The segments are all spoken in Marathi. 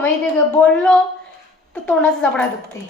माहिती का बोललो तर तोंडाचा जबडा दुखते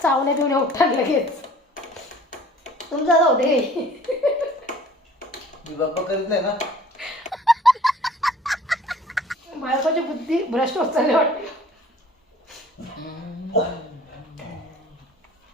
चावण्या देऊन उठतात लगेच. तुमचा जाऊ दे मी बाप्पा करीत नाही ना? बायकोची बुद्धी भ्रष्ट होत चालली वाटते.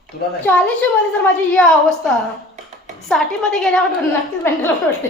तुला नाही. चाळीसशे मध्ये तर माझी ही अवस्था साठी मध्ये गेल्यावर नक्कीच मेंटल वाटते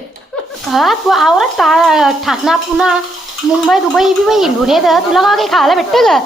हा तू आवरत टा ठाणा पुन्हा मुंबई दुबई बिबई हिंडून येत तुला का काही खायला भेटतं का।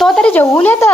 तो तरी जेवून येत.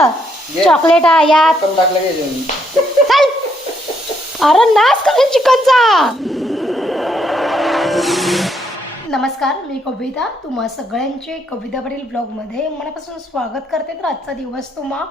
चॉकलेट यात चल। अरे नाच करेल चिकनचा नमस्कार मी कविता। तुम्हा सगळ्यांचे कविता पाटील ब्लॉगमध्ये मनापासून स्वागत करते. तर आजचा दिवस तुम्हा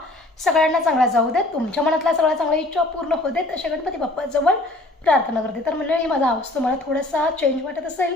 सगळ्यांना चांगला जाऊ देत. तुमच्या मनातल्या सगळ्या चांगल्या इच्छा पूर्ण होऊ देत. अशा गणपती बाप्पाजवळ प्रार्थना करते. तर मंडळी माझा आवाज तुम्हाला थोडासा चेंज वाटत असेल.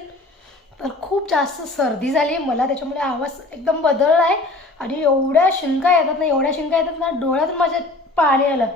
तर खूप जास्त सर्दी झाली. आहे मला त्याच्यामुळे आवाज एकदम बदलला आहे. आणि एवढ्या शिंका येतात ना एवढ्या शिंका येतात ना डोळ्यातून माझ्या पाणी आलं.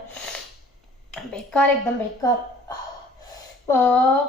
बेकार एकदम बेकार.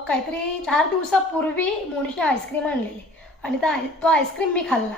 काहीतरी चार दिवसापूर्वी मोनीशी आईस्क्रीम आणलेली. आणि त्या आय तो आईस्क्रीम मी खाल्ला.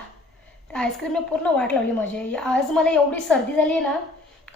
त्या आईस्क्रीमने पूर्ण वाट लावली माझी. आज मला एवढी सर्दी झाली आहे ना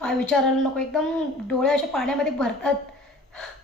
काय विचारायला नको. एकदम डोळे असे पाण्यामध्ये भरतात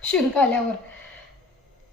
शिंक आल्यावर.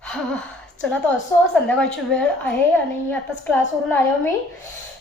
हां चला तर असो संध्याकाळची वेळ आहे आणि आताच क्लासवरून आलो मी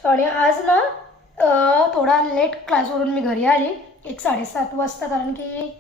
आणि आज ना थोडा लेट क्लासवरून मी घरी आली एक साडेसात वाजता कारण की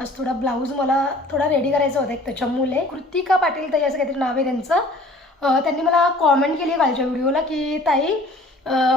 आज थोडा ब्लाऊज मला थोडा रेडी करायचा होता एक त्याच्यामुळे. कृतिका पाटील ताई असं काहीतरी नाव आहे त्यांचं. त्यांनी मला कॉमेंट केली कालच्या व्हिडिओला की ताई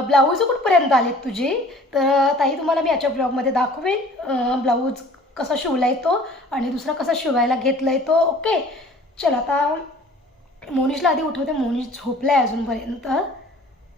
ब्लाऊज कुठपर्यंत आलेत तुझी? तर ताई तुम्हाला मी याच्या ब्लॉगमध्ये दाखवेन ब्लाऊज कसा शिवला तो आणि दुसरा कसा शिवायला घेतला आहे तो. ओके चल आता मोनिशला आधी उठवते मोनिश झोपलाय आहे अजूनपर्यंत.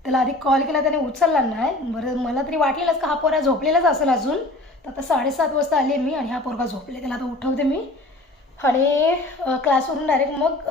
त्याला आधी कॉल केला त्याने उचलला नाही. बरं मला तरी वाटलेलंच का हा पोरा झोपलेलाच असेल अजून. तर आता साडेसात वाजता आली मी आणि हा पोरगा झोपले. त्याला आता उठवते मी. आणि क्लासवरून डायरेक्ट मग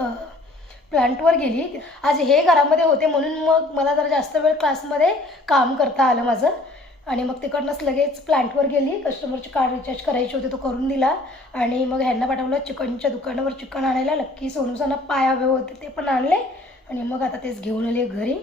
प्लांटवर गेली. आज हे घरामध्ये होते म्हणून मग मला जरा जास्त वेळ क्लासमध्ये काम करता आलं माझं. आणि मग तिकडनंच लगेच प्लांटवर गेली. कस्टमरचे कार्ड रिचार्ज करायचे होते तो करून दिला. आणि मग ह्यांना पाठवलं चिकनच्या दुकानावर चिकन आणायला. लक्की सोनूसांना पाय हवे होते ते पण आणले. आणि मग आता तेच घेऊन आले घरी.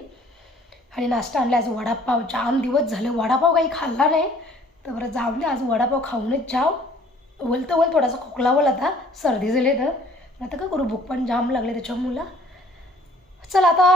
आणि नाश्ता आणला. आज वडापाव जाम दिवस झाले. वडापाव काही खाल्ला नाही. तर बरं जाऊ दे. आज वडापाव खाऊनच जाव वलतं वल थोडासा खोकलावल आता. सर्दी झाली तर. आता का करू? भूक पण जाम लागले त्याच्यामुळं. चल आता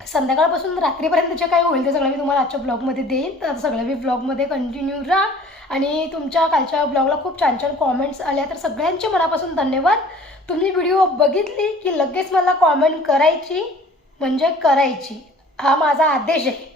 संध्याकाळपासून रात्रीपर्यंत जे काही होईल ते सगळं मी तुम्हाला आजच्या ब्लॉगमध्ये देईन. तर सगळं मी ब्लॉगमध्ये कंटिन्यू राहा. आणि तुमच्या कालच्या ब्लॉगला खूप छान छान कॉमेंट्स आल्या. तर सगळ्यांचे मनापासून धन्यवाद. तुम्ही व्हिडिओ बघितली की लगेच मला कॉमेंट करायची म्हणजे करायची. हा माझा आदेश आहे.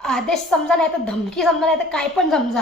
आदेश समजा नाही तर धमकी समजा नाही तर काय पण समजा.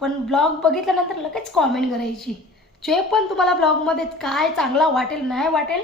पण ब्लॉग बघितल्यानंतर लगेच कॉमेंट करायची. जे पण तुम्हाला ब्लॉगमध्ये काय चांगला वाटेल नाही वाटेल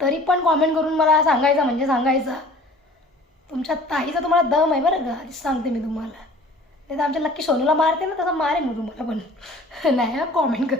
तरी पण कॉमेंट करून मला सांगायचं म्हणजे सांगायचं. तुमच्या ताईचा तुम्हाला दम आहे बरं का? आधीच सांगते मी तुम्हाला. नाही तर आमच्या लक्की सोनूला मारते ना तसं मारेन मी तुम्हाला पण. नाही हा कॉमेंट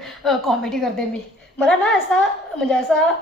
कॉमेडी करते मी. मला ना असा म्हणजे असं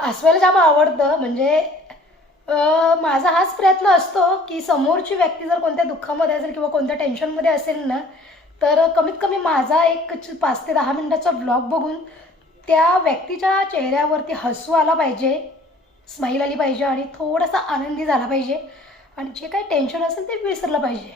हसवायला जाम आवडतं. म्हणजे माझा हाच प्रयत्न असतो की समोरची व्यक्ती जर कोणत्या दुःखामध्ये असेल किंवा कोणत्या टेन्शनमध्ये असेल ना तर कमीत कमी माझा एक पाच ते दहा मिनटाचा ब्लॉग बघून त्या व्यक्तीच्या चेहऱ्यावरती हसू आला पाहिजे. स्माईल आली पाहिजे आणि थोडासा आनंदी झाला पाहिजे. आणि जे काही टेन्शन असेल ते विसरलं पाहिजे.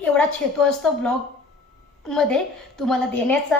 एवढाच हेतू असतो ब्लॉगमध्ये तुम्हाला देण्याचा.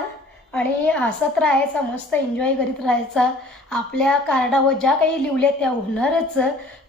आणि हसत राहायचा मस्त एन्जॉय करीत राहायचा. आपल्या कार्डावर ज्या काही लिवल्या त्या होणारच.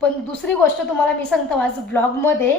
पण दुसरी गोष्ट तुम्हाला मी सांगतो आज ब्लॉगमध्ये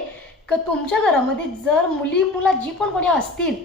का तुमच्या घरामध्ये जर मुली मुला जी पण कोणी असतील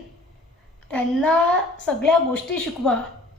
त्यांना सगळ्या गोष्टी शिकवा.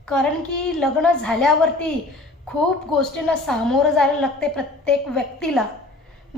कारण की लग्न झाल्यावरती खूप गोष्टींना सामोरं जायला लागते प्रत्येक व्यक्तीला.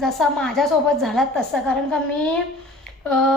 जसा माझ्यासोबत झाला तसा. कारण का मी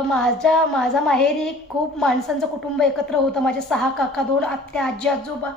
माझ्या माझा माहेरी खूप माणसांचं कुटुंब एकत्र होतं. माझे सहा काका दोन आत्या आजी आजोबा.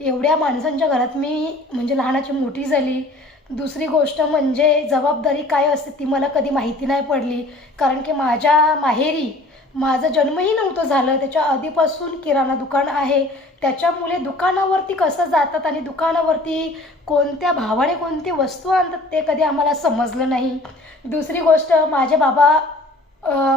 एवढ्या माणसांच्या घरात मी म्हणजे लहानाची मोठी झाली. दुसरी गोष्ट म्हणजे जबाबदारी काय असते ती मला कधी माहिती नाही पडली. कारण की माझ्या माहेरी माझा जन्मही नव्हतं झालं. त्याच्या आधीपासून किराणा दुकान आहे. त्याच्यामुळे दुकानावरती कसं जातात आणि दुकानावरती कोणत्या भावाने कोणती वस्तू आणतात ते कधी आम्हाला समजलं नाही. दुसरी गोष्ट माझे बाबा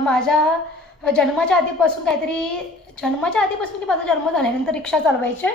माझ्या जन्माच्या आधीपासून काहीतरी जन्माच्या आधीपासून की माझा जन्म झाल्यानंतर रिक्षा चालवायचे.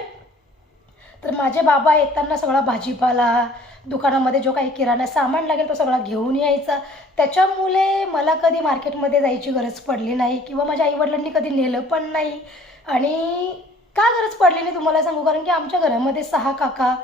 तर माझे बाबा येताना सगळा भाजीपाला दुकानामध्ये जो काही किराणा सामान लागेल तो सगळा घेऊन यायचा. त्याच्यामुळे मला कधी मार्केटमध्ये जायची गरज पडली नाही किंवा माझ्या आईवडिलांनी कधी नेलं पण नाही. आणि का गरज पडली नाही तुम्हाला सांगू? कारण की आमच्या घरामध्ये सहा काका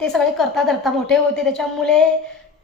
ते सगळे करता धरता मोठे होते. त्याच्यामुळे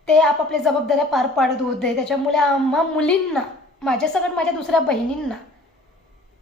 ते आपापल्या जबाबदाऱ्या पार पाडत होते. त्याच्यामुळे आम्हा मुलींना माझ्या सगळ्यात माझ्या दुसऱ्या बहिणींना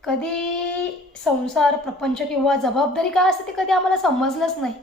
कधी संसार प्रपंच किंवा जबाबदारी काय असते ते कधी आम्हाला समजलंच नाही.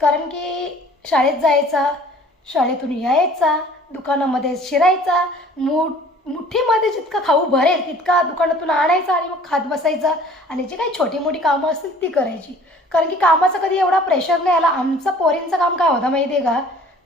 कारण की शाळेत जायचा शाळेतून यायचा दुकानामध्ये शिरायचा मु मुठीमध्ये जितका खाऊ भरेल तितका दुकानातून आणायचा आणि मग खात बसायचा आणि जी काही छोटी मोठी कामं असतील ती करायची. कारण की कामाचा कधी एवढा प्रेशर नाही आला. आमचं पोरींचं काम काय होतं माहिती आहे का?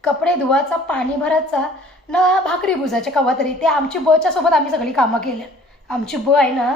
कपडे धुवायचा पाणी भरायचा ना भाकरी भुजायच्या कवा तरी ते आमची बच्या सोबत आम्ही सगळी कामं केल्या आमची ब आहे ना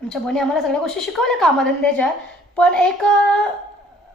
आमच्या बने आम्हाला सगळ्या गोष्टी शिकवल्या कामधंद्याच्या. पण एक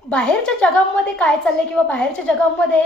बाहेरच्या जगामध्ये काय चाललंय किंवा बाहेरच्या जगामध्ये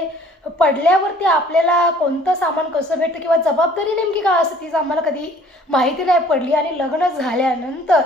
पडल्यावरती आपल्याला कोणतं सामान कसं भेटतं किंवा जबाबदारी नेमकी काय असते तीच आम्हाला कधी माहिती नाही पडली आणि लग्न झाल्यानंतर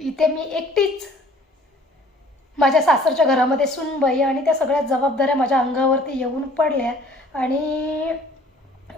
इथे मी एकटीच माझ्या सासरच्या घरामध्ये सुनबाई आणि त्या सगळ्या जबाबदाऱ्या माझ्या अंगावरती येऊन पडल्या आणि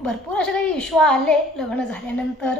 भरपूर असे काही इश्यू आले लग्न झाल्यानंतर.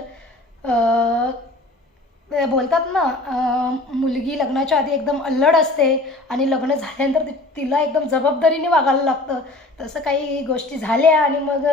म्हणजे बोलतात ना मुलगी लग्नाच्या आधी एकदम अल्लड असते आणि लग्न झाल्यानंतर तिला एकदम जबाबदारीने वागायला लागतं. तसं काही गोष्टी झाल्या आणि मग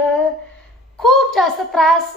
खूप जास्त त्रास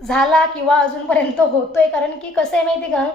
झाला किंवा अजूनपर्यंत होतो आहे कारण की कसं आहे माहिती आहे का?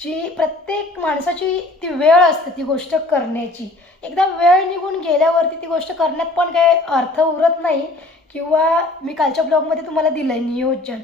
जी प्रत्येक माणसाची ती वेळ असते ती गोष्ट करण्याची. एकदा वेळ निघून गेल्यावरती ती गोष्ट करण्यात पण काही अर्थ उरत नाही. किंवा मी कालच्या ब्लॉगमध्ये तुम्हाला दिलं आहे नियोजन.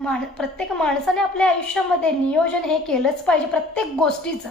माण प्रत्येक माणसाने आपल्या आयुष्यामध्ये नियोजन हे केलंच पाहिजे प्रत्येक गोष्टीचं.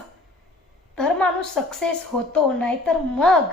तर माणूस सक्सेस होतो नाहीतर मग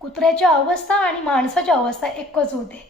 कुत्र्याची अवस्था आणि माणसाची अवस्था एकच होते.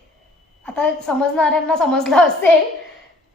आता समजणाऱ्यांना समजलं असेल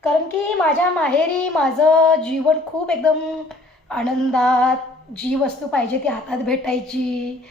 कारण की माझ्या माहेरी माझं जीवन खूप एकदम आनंदात जी वस्तू पाहिजे ती हातात भेटायची.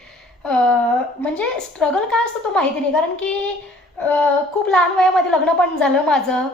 म्हणजे स्ट्रगल काय असतो तो माहिती नाही कारण की खूप लहान वयामध्ये लग्न पण झालं माझं.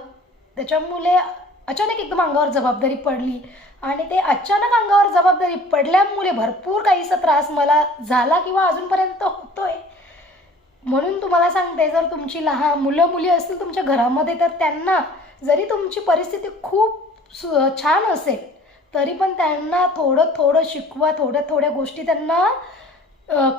त्याच्यामुळे अचानक एकदम अंगावर जबाबदारी पडली. आणि ते अचानक अंगावर जबाबदारी पडल्यामुळे भरपूर काहीसा त्रास मला झाला किंवा अजूनपर्यंत होतोय. म्हणून तुम्हाला सांगते जर तुमची लहान मुलं मुली असतील तुमच्या घरामध्ये तर त्यांना जरी तुमची परिस्थिती खूप सु छान असेल तरी पण त्यांना थोडं थोडं शिकवा थोड्या थोड्या गोष्टी त्यांना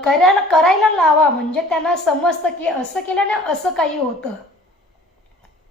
करायला करायला लावा. म्हणजे त्यांना समजतं की असं केल्याने असं काही होतं.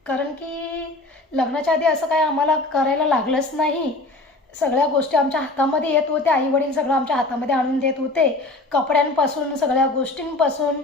कारण की लग्नाच्या आधी असं काही आम्हाला करायला लागलंच नाही. सगळ्या गोष्टी आमच्या हातामध्ये येत होत्या. आईवडील सगळं आमच्या हातामध्ये आणून देत होते. कपड्यांपासून सगळ्या गोष्टींपासून.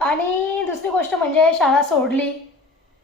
आणि दुसरी गोष्ट म्हणजे शाळा सोडली.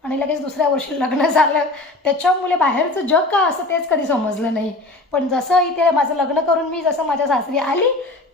आणि लगेच दुसऱ्या वर्षी लग्न झालं. त्याच्यामुळे बाहेरचं जग का असं तेच कधी समजलं नाही. पण जसं इथे माझं लग्न करून मी जसं माझ्या सासरी आली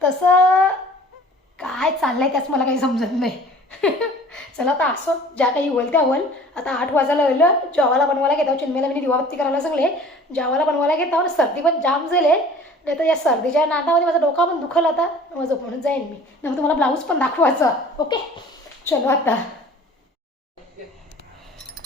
तसं काय चाललं आहे त्याच मला काही समजत नाही. चला आता असो ज्या काही होईल त्या होईल. आता आठ वाजायला आलं जेवायला बनवायला घेतो चिन्मेला मी दिवाबत्ती करायला सांगले जेवायला बनवायला घेतो सर्दी पण जाम झाले नाही तर या सर्दीच्या नादामध्ये माझा डोका पण दुखल आता मग झोपूनच जाईन मी. नाही तुम्हाला ब्लाऊज पण दाखवायचं ओके? चलो आता.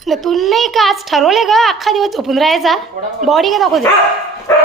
न तू नाही का आज ठरवले ग अख्खा दिवस झोपून राहायचा? बॉडी का दाखवते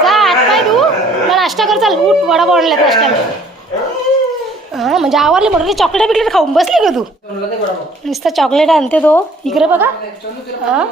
जा आत पाय तू नाश्ता कर चाल उठ वडा आणला नाश्ता हां म्हणजे आवरले म्हटलं चॉकलेट बिकलेट खाऊन बसली का तू. नुसतं चॉकलेट आणते तो. इकडे बघा. हा?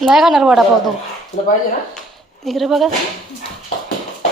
नाही खाणार वडापाव तो. इकडे बघा.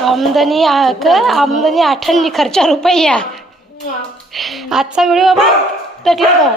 आमदनी आ- आमदनी आठवणी खर्चा रुपया. आजचा व्हिडिओ बाबा टाकले तो.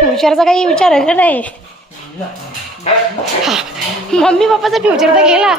फ्युचरचा काही विचार आहे का नाही? हा, मम्मी पप्पाचा फ्युचर तर गेला.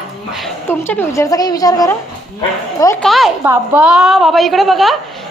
तुमच्या फ्युचरचा काही विचार करा. अय काय? बाबा बाबा इकडे बघा.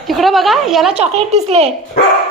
इकडे बघा. याला चॉकलेट दिसले.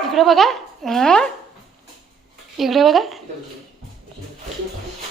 इकडे बघा. हां? इकडे बघा.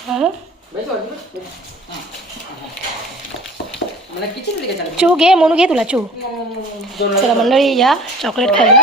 हां? चू घे म्हणून घे तुला चू. चला मंडळी या चॉकलेट खायला.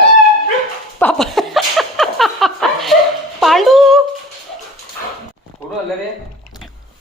पापा पांडू.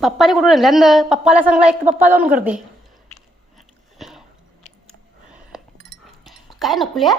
पप्पाने कुठून पप्पाला सांगला एक तर पप्पा जाऊन करते. काय नकुल्या?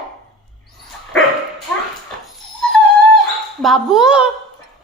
बाबू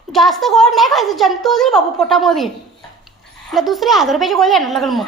जास्त गोड नाही खायचं. जंतू होतील बाबू पोटामध्ये. तुला दुसरी हजार रुपयाची गोळी आणायला लागल मग.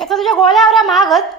एका तुझ्या गोळ्या आवऱ्या मागत.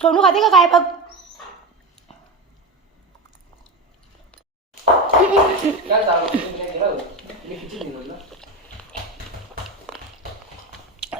सोनू खाते का काय बघ?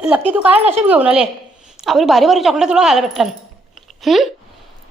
लक्की तू काय नशीब घेऊन आले? आपली भारी भारी चॉकलेट तुला खायला भेटतात.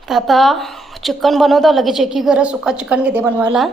तर आता चिकन बनवतो लगेच एकी गरज सुका चिकन घेते बनवायला.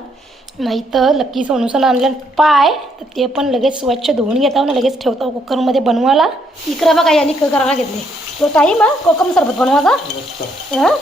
नाही तर लक्की सोनूसन आणलं पाय तर ते पण लगेच स्वच्छ धुवून घेता ना लगेच ठेवतो कुकरमध्ये बनवायला. इकडं बघा यांनी क करायला घेतले. तो टाईम हा? कोकम सरबत बनवायचा मस्त हां?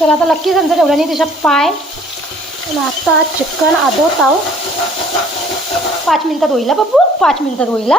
तर आता लक्की संच ठेवल्याने तिच्या पाय. आता चिकन आदवताव पाच मिनिटात होईल हा पाच मिनिटात होईल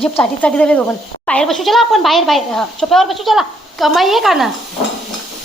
जीपसाठी साठी झाले दोघं बाहेर बसू चला आपण बाहेर बाहेर. हा, सोप्यावर बसू चला. कमाई आहे का ना?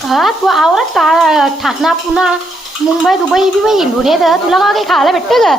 हा तू आवरत टा ठाणा पुन्हा मुंबई दुबई बिबई हिंडून येतं तुला का काही खायला भेटतं का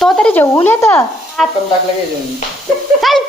तो तरी जेवून येतं चल.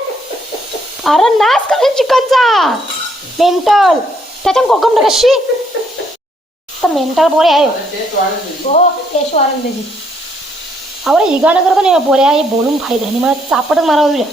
अरे नाच करे चिकनचा. मेंटल. त्याच्यात कोकम कशी तर मेंटल बोरे आहे. नाही. हो वाढून त्याची अरे हिगाणं करतो नाही बोऱ्या हे बोलून फायदा. आणि मला चापटच मारावं तुझ्या.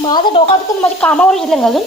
माझं डोका तर माझ्या कामावर घेतलं ना अजून?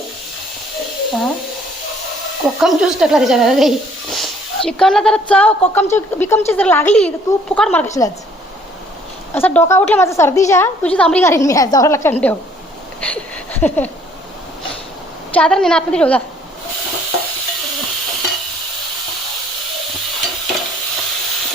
हां? कोकम ज्यूस टाकला त्याच्याला चिकनला जर चव कोकमची बिकमची जर लागली तर तू फुकाट मार कशालाच. असं डोका उठलं माझं सर्दीच्या तुझी तांबडी घालीन मी आज जावर लक्षात ठेव चादर नाही ना आतमध्ये ठेवला.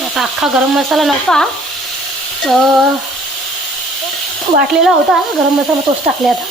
आता अख्खा गरम मसाला नव्हता तर वाटलेला होता गरम मसाला तोच टाकले आता.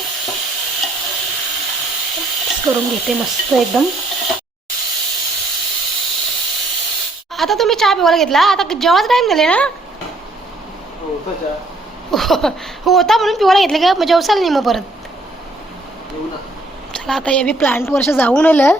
करून घेते मस्त एकदम. आता तुम्ही चहा पिवायला घेतला? आता जेव्हाच टाईम झाले ना? होतं चहा. होता म्हणून पिवायला घेतले का? मग जेवसाल नाही मग परत. चला आता या बी प्लांट वर्ष जाऊन आलं.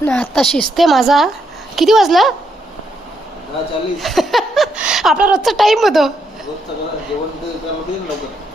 ना आता शिजते माझा. किती वाजलं? आपला रोजचा टाईम होतो.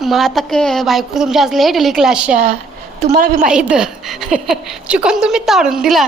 मग आता क बायको तुमच्या आज लेट आली क्लासच्या तुम्हाला बी माहीत. चिकन तुम्ही ताडून दिला.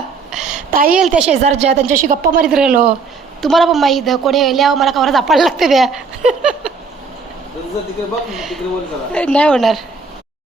ताई येईल त्या शेजारच्या त्यांच्याशी गप्पा मारीत राहिलो. तुम्हाला पण माहीत कोणी येल्यावर मला कवर झापायला लागते त्या. नाही होणार.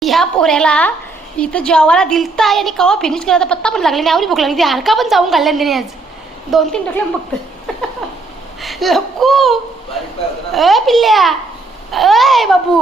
ह्या पोऱ्याला इथं जेवायला दिलता आणि कवा फिनिश केला तर पत्ता पण लागला नाही. आवडी भूक लागली. ती हलका पण जाऊन घालल्या त्याने आज. दोन तीन टाकले फक्त अ पिल्ल्या. अय बाबू.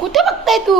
कुठे बघताय तू?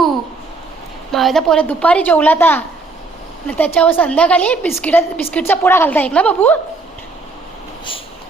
माझा पोऱ्या दुपारी जेवला आता आणि त्याच्यावर संध्याकाळी बिस्किटा बिस्किटचा पोळा घालता एक ना बाबू?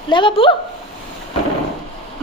ना बाबू?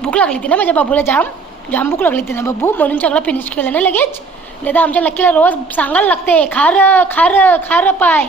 भूक लागली ती ना माझ्या बाबूला जाम? जाम भूक लागली ती ना बाबू? म्हणून सगळं फिनिश केलं ना लगेच? नाही तर आमच्या लक्कीला रोज सांगायला लागते खार खार खार पाय.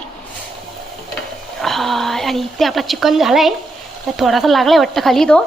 आणि ते आपला चिकन झाला तर थोडासा लागलाय वाटतं खाली तो.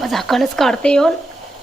थांबा, झाकणच काढते येऊन.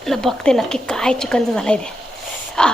न बघते नक्की काय चिकनचं झालंय ते. आ.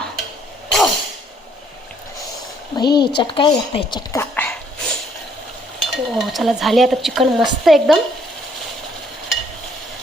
बाई चटका येत आहे चटका. हो चला झाले आता चिकन मस्त एकदम.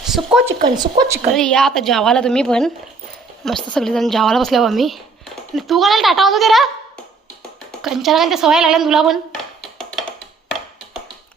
सुको चिकन सुको चिकन. या आता जेवायला तुम्ही पण. मस्त सगळेजण जेवायला बसल्यावर आम्ही. आणि तू कोणाला टाटा होतो तेरा कंचाला काय त्या सवय लागल्या ना तुला पण.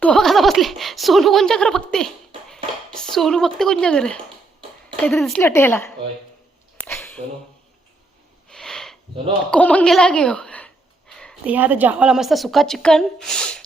तू बघ कसा बसले. सोनू कोणच्या घर बघते? सोनू बघते कोणच्या घरं. काहीतरी दिसले चलो कोमंगेला घेऊ तर या आता जेवायला मस्त सुका चिकन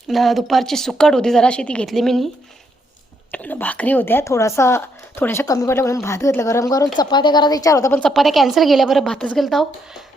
न दुपारची सुकट होती जराशी ती घेतली मी नी. न भाकरी होत्या थोडासा थोड्याशा कमी पडल्या म्हणून भात घेतलं. गरम करून चपात्या करायचा विचार होता पण चपात्या कॅन्सल केल्या बरं भातच गेलं ताव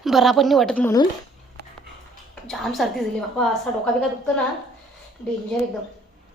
बरा पण नाही वाटत म्हणून. जाम सर्दी झाली बाबा असा डोका बिका दुखतो ना. डेंजर एकदम.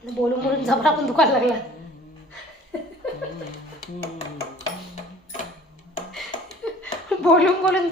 बोलून बोलून जबरा पण दुखायला लागला. बोलून बोलून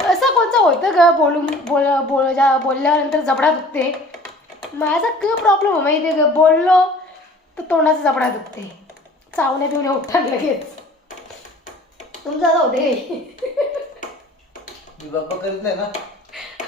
असं कोणतं होतं ग? बोलून बोल बोल जा बोलल्यानंतर जबडा दुखते. माझा क प्रॉब्लेम आहे माहिती आहे ग? बोललो तर तोंडाचा जबडा दुखते. चावण्या बिवण्या उठतात लगेच. तुमचं असं होते मी बाप्पा करीत नाही ना.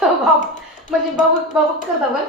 बाब म्हणजे बाबू बाबू करता बघ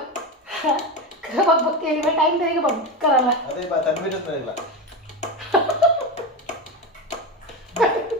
बघ केली टाईम तरी का करायला. अरे बा तन्वीरच नाही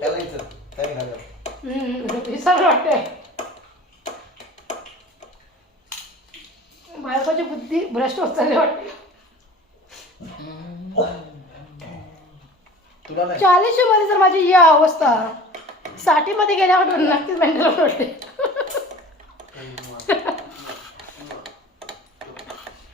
त्याने घालत हम्म, विसरलं वाटतंय. बायकोची बुद्धी भ्रष्ट होत चालली वाटते. तुला नाही. चाळीसशे मध्ये जर माझी ही अवस्था साठीमध्ये गेल्यावर नक्कीच मेंटल वाटते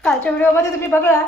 कालच्या व्हिडिओमध्ये तुम्ही बघला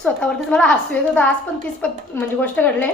स्वतःवरतीच मला हसू येत होतं. आज पण तीच पद म्हणजे गोष्ट घडले.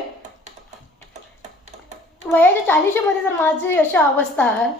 वयाच्या चाळीशीमध्ये जर माझी अशी अवस्था आहे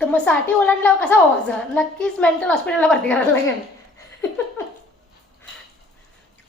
तर मग साठी ओलांडल्यावर कसा व्हायचा नक्कीच मेंटल हॉस्पिटलला भरती करायला लागेल.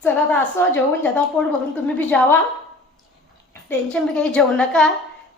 चला आता असं जेवून जाता पोट भरून तुम्ही बी जावा. टेन्शन बी काही जेवू नका.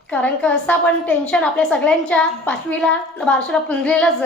कारण का असा पण टेन्शन आपल्या सगळ्यांच्या पाचवीला बारशेला पुंजलेलंच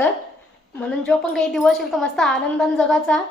म्हणून जो पण काही दिवस येईल तो मस्त आनंदान जगाचा.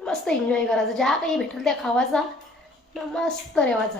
मस्त एन्जॉय करायचा. ज्या काही भेटेल त्या खावाचा. मस्त रेवाचा.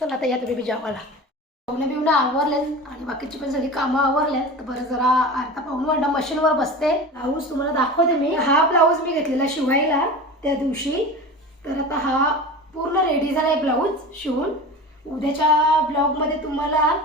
चला आता या तुम्ही बी जेवायला. पाहुणे बिवणं आवरलेत आणि बाकीची पण सगळी कामं आवरलेत. तर बरं जरा आता पाऊण घंटा मशीनवर बसते. ब्लाऊज तुम्हाला दाखवते मी. हा ब्लाऊज मी घेतलेला शिवायला त्या दिवशी. तर आता हा पूर्ण रेडी झाला आहे ब्लाऊज शिवून. उद्याच्या ब्लॉगमध्ये तुम्हाला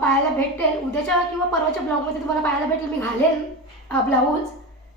पाहायला भेटेल. उद्याच्या किंवा परवाच्या ब्लॉगमध्ये तुम्हाला पाहायला भेटेल. मी घालेन हा ब्लाऊज.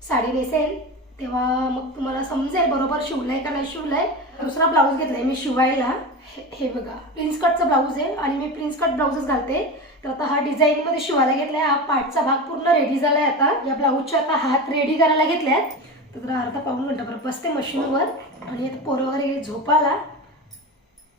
साडी नेसेल. तेव्हा मग तुम्हाला समजेल बरोबर शिवलाय का नाही शिवलाय. दुसरा ब्लाऊज घेतलाय मी शिवायला हे हे बघा प्रिन्स कटचा ब्लाऊज आहे आणि मी प्रिन्स कट ब्लाऊजच घालते. तर आता हा डिझाईनमध्ये शिवायला घेतला आहे हा पाठचा भाग पूर्ण रेडी झाला आहे आता. या ब्लाऊजचे आता हात रेडी करायला घेतल्यात तर अर्धा पाऊण घंटाभर बसते मशीनवर आणि आता पोरं वगैरे झोपाला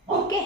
ओके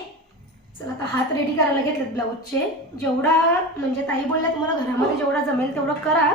चला आता हात रेडी करायला घेतलेत ब्लाऊजचे जेवढा म्हणजे ताई बोलल्या तुम्हाला घरामध्ये जेवढा जमेल तेवढं करा.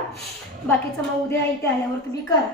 बाकीचं मग उद्या इथे आल्यावर तुम्ही करा.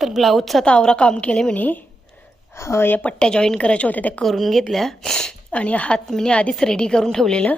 तर ब्लाऊजचा तर आवरा काम केले मी. या पट्ट्या जॉईन करायच्या होत्या त्या करून घेतल्या. आणि हात मी आधीच रेडी करून ठेवलेलं.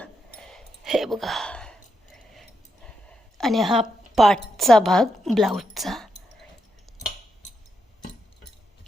हे बघा. आणि हा पाठचा भाग ब्लाऊजचा.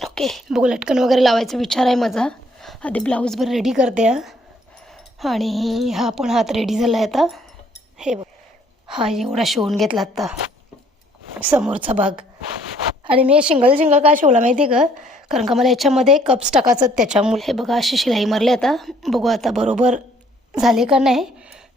ओके बघू लटकन वगैरे लावायचा विचार आहे माझा. आधी ब्लाऊज बरं रेडी करते आणि हा पण हात रेडी झाला आहे आता. हे बघ. हा एवढा शिवून घेतला आत्ता समोरचा भाग. आणि मी शिंगल शिंगल काय शिवला माहिती आहे का? कारण का मला याच्यामध्ये कप्स टाकायचं त्याच्यामुळे. हे बघा अशी शिलाई मारली आता. बघू आता बरोबर झाले का नाही.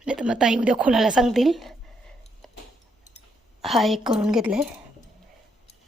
नाही तर मग ताई उद्या खोलायला सांगतील. हा एक करून घेतलं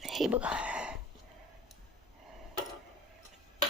हे बघा.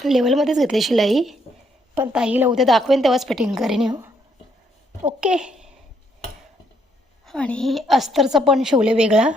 लेवलमध्येच घेतली शिलाई. पण ताईला उद्या दाखवेन तेव्हाच फिटिंग करेन हो. ओके. आणि अस्तरचा पण शिवले वेगळा.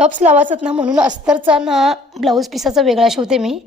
कप्स लावायचात ना म्हणून अस्तरचा ना ब्लाऊज पिसाचा वेगळा शिवते मी.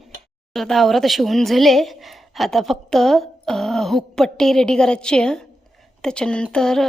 तर आता आवरात शिवून झाले. आता फक्त हुकपट्टी रेडी करायची आहे. त्याच्यानंतर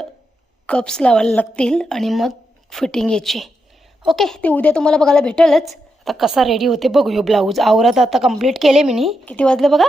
कप्स लावायला लागतील आणि मग फिटिंग याची ओके ते उद्या तुम्हाला बघायला भेटेलच. आता कसा रेडी होते बघूया ब्लाऊज. आवरात आता कंप्लीट केले मी किती वाजले बघा?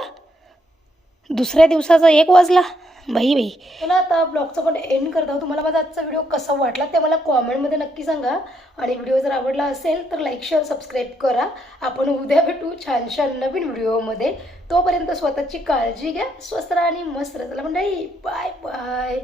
दुसऱ्या दिवसाचा एक वाजला. बाई बाई. चला आता ब्लॉगचं पण एंड करत आहोत. तुम्हाला माझा आजचा व्हिडिओ कसा वाटला ते मला कॉमेंटमध्ये नक्की सांगा. आणि व्हिडिओ जर आवडला असेल तर लाईक शेअर सबस्क्राईब करा. आपण उद्या भेटू छान छान नवीन व्हिडिओमध्ये तोपर्यंत स्वतःची काळजी घ्या स्वस्त राहा आणि मस्त राहा. चला मंडळी बाय बाय